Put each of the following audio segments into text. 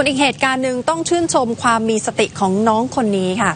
ส่วนอีกเหตุการณ์หนึ่งต้องชื่นชมความมีสติของน้องคนนี้ค่ะ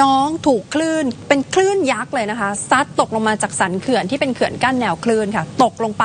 น้องถูกคลื่นเป็นคลื่นยักษ์เลยนะคะซัดตกลงมาจากสันเขื่อนที่เป็นเขื่อนกั้นแนวคลื่นค่ะ ตกลงไป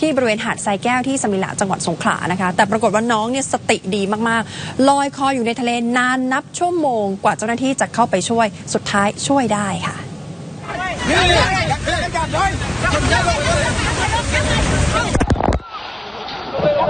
ที่บริเวณหาดทรายแก้วที่สมิลาจังหวัดสงขลานะคะ แต่ปรากฏว่าน้องเนี่ยสติดีมากๆลอยคออยู่ในทะเลนานนับชั่วโมง กว่าเจ้าหน้าที่จะเข้าไปช่วยสุดท้ายช่วยได้ค่ะ พวกเอวพวกเอวพวกเอว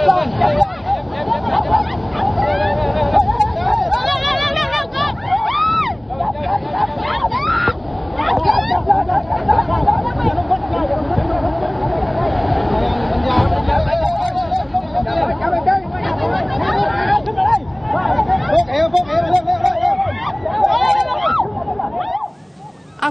พวกเอว อะ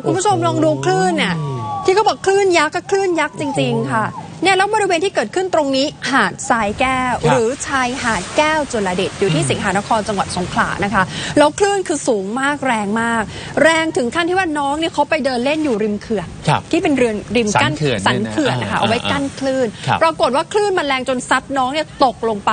คุณผู้ชมลองดูคลื่นเนี่ย ที่เขาบอกคลื่นยักษ์ก็คลื่นยักษ์จริง ๆ ค่ะ เนี่ยแล้วบริเวณที่เกิดขึ้นตรงนี้หาดทรายแก้วครับหรือชายหาดแก้วจุลเดชอยู่ที่สิงหานครจังหวัดสงขลานะคะแล้วคลื่นคือสูงมากแรงมาก แรงถึงขั้นที่ว่าน้องเนี่ยเขาไปเดินเล่นอยู่ริมเขื่อนครับที่เป็นเรือนริมกั้นสันเขื่อนสันเนี่ยนะเขื่อนนะคะอ่าเอาไว้กั้นคลื่นครับปรากฏว่าคลื่นมันแรงจนซัดน้องเนี่ยตกลงไป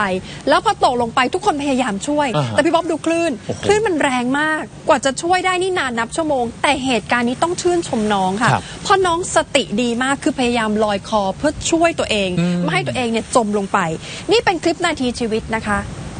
แล้วพอตกลงไปทุกคนพยายามช่วยอ่าฮะแต่พี่บ๊อบดูคลื่นโอ้โหคลื่นมันแรงมากกว่าจะช่วยได้นี่นานนับชั่วโมง แต่เหตุการณ์นี้ต้องชื่นชมน้องค่ะครับเพราะน้องสติดีมากคือพยายามลอยคอเพื่อช่วยตัวเองอืมไม่ให้ตัวเองเนี่ยจมลงไป นี่เป็นคลิปนาทีชีวิตนะคะ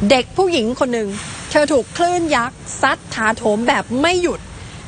เด็กผู้หญิงคนหนึ่งเธอถูกคลื่นยักษ์ซัดถาโถมแบบไม่หยุด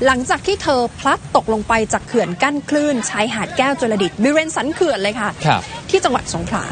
หลังจากที่เธอพลัดตกลงไปจากเขื่อนกั้นคลื่นชายหาดแก้วจุลดิตบริเวณสันเขื่อนเลยค่ะครับที่จังหวัดสงขลา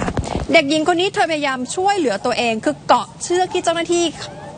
เด็กหญิงคนนี้เธอพยายามช่วยเหลือตัวเอง คือเกาะเชือกที่เจ้าหน้าที่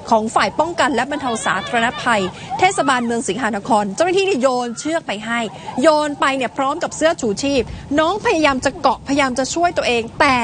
ของฝ่ายป้องกันและบรรเทาสาธารณภัย เทศบาลเมืองสิงหานคร เจ้าหน้าที่เนี่ยโยนเชือกไปให้ โยนไปเนี่ยพร้อมกับเสื้อชูชีพ น้องพยายามจะเกาะพยายามจะช่วยตัวเอง แต่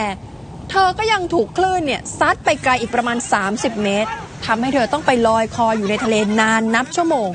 เธอก็ยังถูกคลื่นเนี่ยซัดไปไกลอีกประมาณ 30 เมตรทำให้เธอต้องไปลอยคออยู่ในทะเลนานนับชั่วโมง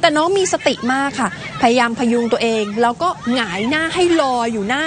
แต่น้องมีสติมากค่ะ พยายามพยุงตัวเอง แล้วก็หงายหน้าให้ลอยอยู่หน้า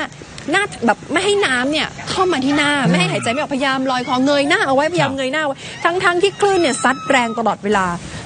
หน้าแบบไม่ให้น้ำเนี่ยเข้ามาที่หน้าไม่ให้หายใจไม่ออกพยายามลอยคอเงยหน้าเอาไว้พยายามครับเงยหน้าไว้ทั้งทั้งที่คลื่นเนี่ยซัดแรงตลอดเวลา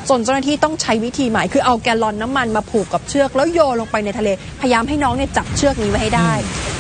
จนเจ้าหน้าที่ต้องใช้วิธีใหม่ คือเอาแกลลอนน้ำมันมาผูกกับเชือก แล้วโยนลงไปในทะเล พยายามให้น้องเนี่ยจับเชือกนี้ไว้ให้ได้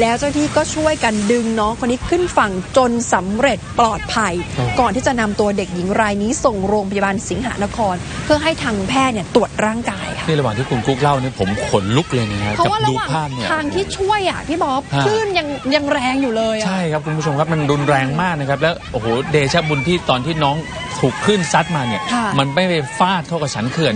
แล้วเจ้าหน้าที่ก็ช่วยกันดึงน้องคนนี้ขึ้นฝั่งจนสำเร็จปลอดภัย ก่อนที่จะนำตัวเด็กหญิงรายนี้ส่งโรงพยาบาลสิงหานคร เพื่อให้ทางแพทย์เนี่ยตรวจร่างกายค่ะนี่ระหว่างที่คุณกุ๊กเล่าเนี่ยผมขนลุกเลยนะฮะเพราะกับว่าระดูหว่างภาพเนี่ยทางที่ช่วยอะพี่บ๊อบฮะคลื่นยังยังแรงอยู่เลยอะใช่ครับคุณผู้ชมครับมันรุนแรงมากนะครับแล้วโอ้โหเดชะบุญที่ตอนที่น้องถูกคลื่นซัดมาเนี่ยค่ะมันไม่ไปฟาดเข้ากับสันเขื่อน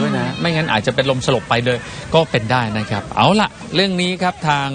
ด้วยนะ ไม่งั้นอาจจะเป็นลมสลบไปเลยก็เป็นได้นะครับ เอาละเรื่องนี้ครับทาง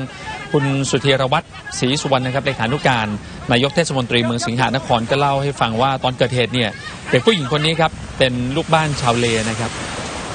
คุณสุธีรวัตรศรีสุวรรณนะครับเลขานุการนายกเทศมนตรีเมืองสิงหานครก็เล่าให้ฟังว่าตอนเกิดเหตุเนี่ยเด็กผู้หญิงคนนี้ครับเป็นลูกบ้านชาวเลนะครับ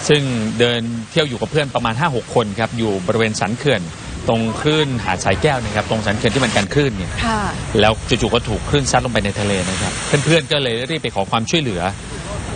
ซึ่งเดินเที่ยวอยู่กับเพื่อนประมาณ 5-6 คนครับอยู่บริเวณสันเขื่อนตรงคลื่นหาดสายแก้วนะครับตรงสันเขื่อนที่มันกันคลื่นเนี่ยค่ะแล้วจู่ๆก็ถูกคลื่นซัดลงไปในทะเลนะครับ เพื่อนๆก็เลยรีบไปขอความช่วยเหลือ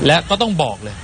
และก็ต้องบอกเลย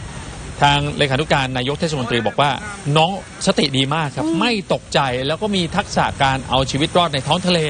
ทางเลขานุการนายกเทศมนตรีบอกว่า น้องสติดีมากครับ ไม่ตกใจแล้วก็มีทักษะการเอาชีวิตรอดในท้องทะเล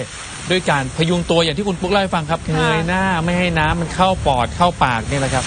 ด้วยการพยุงตัวอย่างที่คุณปุ๊กเล่าให้ฟังครับค่ะเงยหน้าไม่ให้น้ำมันเข้าปอดเข้าปากนี่แหละครับ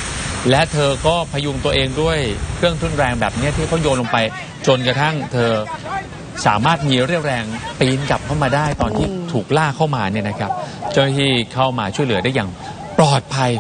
และเธอก็พยุงตัวเองด้วยเครื่องทุนแรงแบบเนี้ยที่เขาโยนลงไป จนกระทั่งเธอสามารถมีเรี่ยวแรงปีนกลับเข้ามาได้ตอนที่อืมถูกล่ากเข้ามาเนี่ยนะครับ เจ้าหน้าที่เข้ามาช่วยเหลือได้อย่างปลอดภัย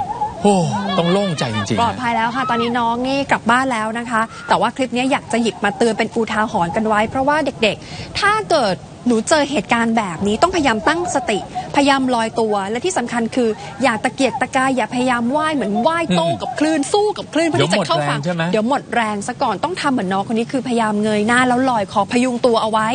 โอ้ต้องโล่งใจจริงปลอดภัยแล้วค่ะ ตอนนี้น้องนี่กลับบ้านแล้วนะคะ แต่ว่าคลิปนี้อยากจะหยิบมาเตือนเป็นอุทาหรณ์กันไว้ เพราะว่าเด็กๆ ถ้าเกิด หนูเจอเหตุการณ์แบบนี้ต้องพยายามตั้งสติ พยายามลอยตัว และที่สำคัญคืออย่าตะเกียกตะกายอย่าพยายามว่ายเหมือนว่ายโต้อืมกับคลื่นสู้กับคลื่นเพื่อที่จะเข้าฝั่งเดี๋ยวหมดแรงใช่ไหมเดี๋ยวหมดแรงซะก่อนต้องทำเหมือนน้องคนนี้คือพยายามเงยหน้าแล้วลอยคอพยุงตัวเอาไว้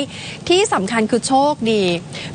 ที่สำคัญคือโชคดี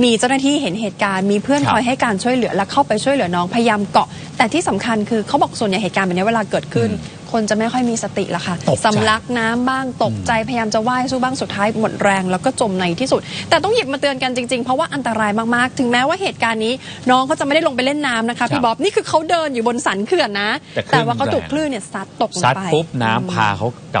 มีเจ้าหน้าที่เห็นเหตุการณ์มีเพื่อนครับคอยให้การช่วยเหลือและเข้าไปช่วยเหลือน้องพยายามเกาะ แต่ที่สำคัญคือเขาบอกส่วนใหญ่เหตุการณ์แบบนี้เวลาเกิดขึ้น คนจะไม่ค่อยมีสติละค่ะตกใจ สำลักน้ำบ้างตกใจพยายามจะว่ายสู้บ้างสุดท้ายหมดแรง แล้วก็จมในที่สุด แต่ต้องหยิบมาเตือนกันจริงๆ เพราะว่าอันตรายมากๆ ถึงแม้ว่าเหตุการณ์นี้ น้องเขาจะไม่ได้ลงไปเล่นน้ำนะคะพี่บ๊อบนี่คือเขาเดินอยู่บนสันเขื่อนนะ แต่คลื่นว่าเขาถูกแรง คลื่นเนี่ยซัดตกลงซัดไปปุ๊บน้ำพาเขากลับ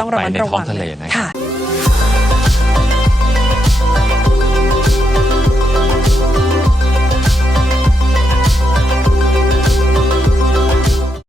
ต้องระไปมัดในระท้อวังงทะเลนะครับค่ะ